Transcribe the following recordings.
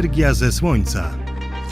Energia ze słońca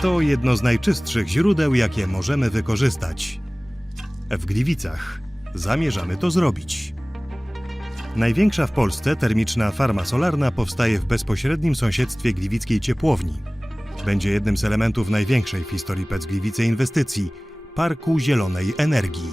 to jedno z najczystszych źródeł, jakie możemy wykorzystać. W Gliwicach zamierzamy to zrobić. Największa w Polsce termiczna farma solarna powstaje w bezpośrednim sąsiedztwie gliwickiej ciepłowni. Będzie jednym z elementów największej w historii PEC Gliwice inwestycji Parku Zielonej Energii.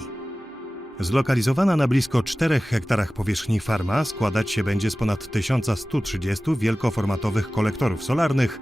Zlokalizowana na blisko 4 hektarach powierzchni farma składać się będzie z ponad 1130 wielkoformatowych kolektorów solarnych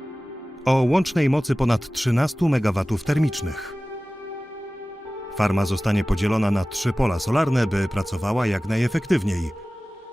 o łącznej mocy ponad 13 MW termicznych. Farma zostanie podzielona na trzy pola solarne, by pracowała jak najefektywniej.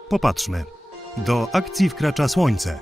Popatrzmy. Do akcji wkracza słońce.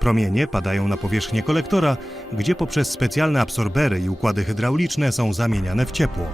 Promienie padają na powierzchnię kolektora, gdzie poprzez specjalne absorbery i układy hydrauliczne są zamieniane w ciepło.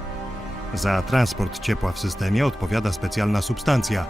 Za transport ciepła w systemie odpowiada specjalna substancja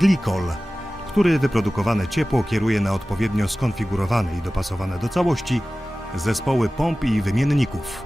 glikol, który wyprodukowane ciepło kieruje na odpowiednio skonfigurowane i dopasowane do całości zespoły pomp i wymienników.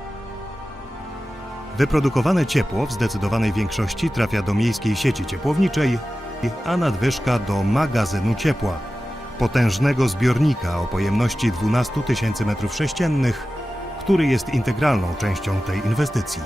Wyprodukowane ciepło w zdecydowanej większości trafia do miejskiej sieci ciepłowniczej, a nadwyżka do magazynu ciepła, potężnego zbiornika o pojemności 12 tysięcy m3, który jest integralną częścią tej inwestycji.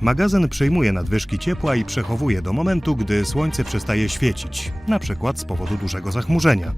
Magazyn przejmuje nadwyżki ciepła i przechowuje do momentu, gdy słońce przestaje świecić, na przykład z powodu dużego zachmurzenia.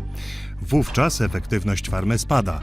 Wówczas efektywność farmy spada.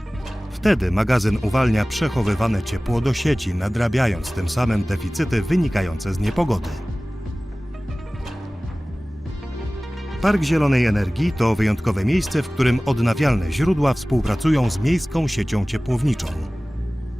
Wtedy magazyn uwalnia przechowywane ciepło do sieci, nadrabiając tym samym deficyty wynikające z niepogody. Park Zielonej Energii to wyjątkowe miejsce, w którym odnawialne źródła współpracują z miejską siecią ciepłowniczą.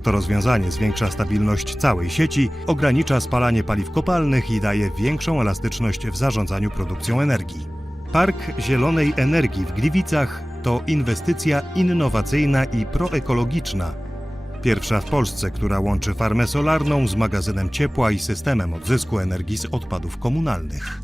To rozwiązanie zwiększa stabilność całej sieci, ogranicza spalanie paliw kopalnych i daje większą elastyczność w zarządzaniu produkcją energii. Park Zielonej Energii w Gliwicach to inwestycja innowacyjna i proekologiczna. Pierwsza w Polsce, która łączy farmę solarną z magazynem ciepła i systemem odzysku energii z odpadów komunalnych.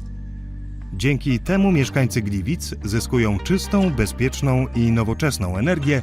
Dzięki temu mieszkańcy Gliwic zyskują czystą, bezpieczną i nowoczesną energię,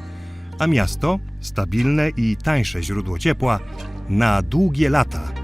a miasto stabilne i tańsze źródło ciepła na długie lata.